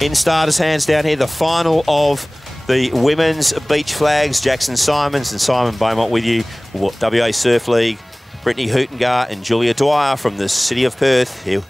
in starters' hands down here, the final of the women's beach flags. Jackson Simons and Simon Beaumont with you. WA Surf League, Brittany Hootengar and Julia Dwyer from the city of Perth. Here,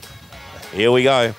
here we go.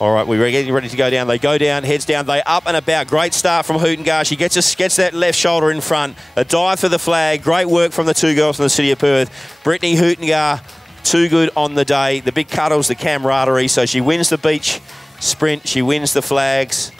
All right, we're getting ready to go down. They go down, heads down, they up and about. Great start from Hootengar. She gets us, gets that left shoulder in front. A dive for the flag. Great work from the two girls from the city of Perth. Brittany Hootengar, too good on the day. The big cuddles, the camaraderie. So she wins the beach sprint. She wins the flags.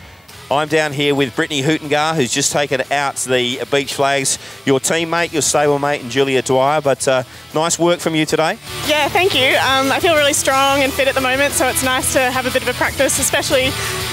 I'm down here with Brittany Hootengar, who's just taken out the beach flags. Your teammate, your stablemate, and Julia Dwyer. But uh, nice work from you today. Yeah, thank you. Um, I feel really strong and fit at the moment, so it's nice to have a bit of a practice, especially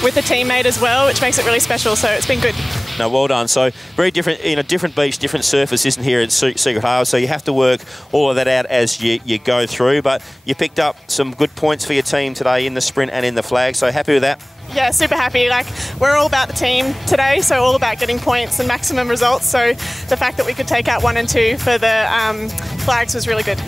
with a teammate as well, which makes it really special. So it's been good. No, well done. So very different, in a different beach, different surface, isn't here at Secret Harbour. So you have to work all of that out as you, you go through. But you picked up some good points for your team today in the sprint and in the flag. So happy with that. Yeah, super happy. Like we're all about the team today, so all about getting points and maximum results. So the fact that we could take out one and two for the um, flags was really good.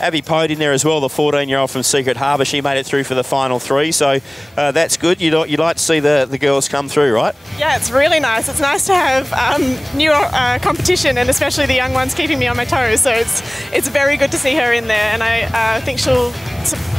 Abby Pode in there as well, the 14-year-old from Secret Harbour. She made it through for the final three, so uh, that's good. You'd, you'd like to see the, the girls come through, right? Yeah, it's really nice. It's nice to have um, new uh, competition, and especially the young ones keeping me on my toes. So it's it's very good to see her in there, and I uh, think she'll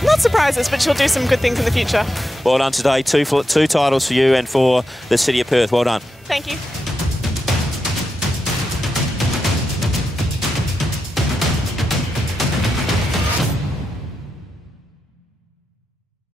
not surprises, but she'll do some good things in the future. Well done today. Two two titles for you and for the City of Perth. Well done. Thank you.